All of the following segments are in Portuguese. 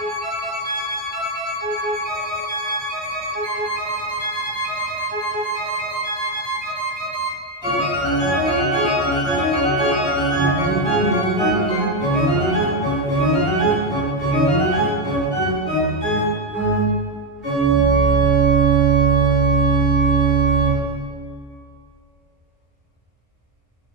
Música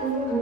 Bye.